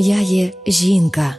Я є жінка,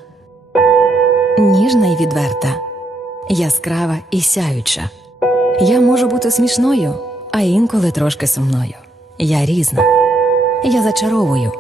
ніжна і відверта, яскрава і сяюча. Я можу бути смішною, а інколи трошки сумною. Я різна. Я зачаровую,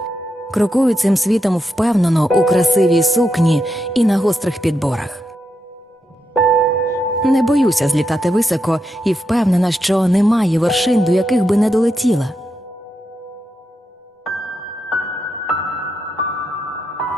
крокую цим світом впевнено у красивій сукні і на гострих підборах. Не боюся злітати високо і впевнена, що немає вершин, до яких би не долетіла.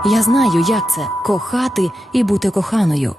Я знаю, як це кохати і бути коханою.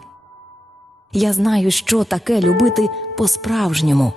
Я знаю, що таке любити по-справжньому.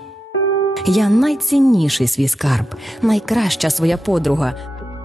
Я найцінніший свій скарб, найкраща своя подруга,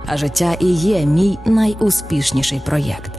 а життя і є мій найуспішніший проєкт.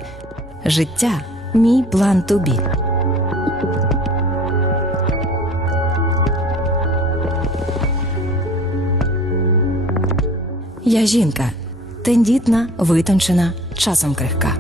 Життя мій план тобі. Я жінка, тендітна, витончена, часом крихка.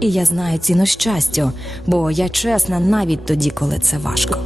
І я знаю ціну щастю, бо я чесна навіть тоді, коли це важко.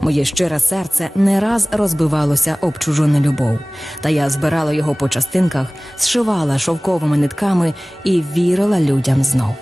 Моє щире серце не раз розбивалося об чужу нелюбов, та я збирала його по частинках, зшивала шовковими нитками і вірила людям знов.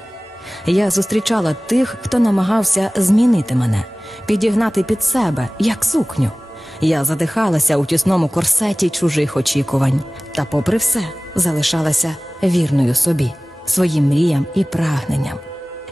Я зустрічала тих, хто намагався змінити мене, підігнати під себе, як сукню. Я задихалася у тісному корсеті чужих очікувань, та, попри все, залишалася вірною собі, своїм мріям і прагненням.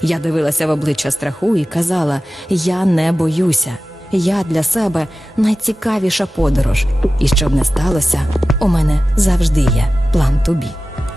Я дивилася в обличчя страху і казала: Я не боюся. Я для себе найцікавіша подорож, і щоб не сталося, у мене завжди є план тобі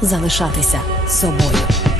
залишатися собою.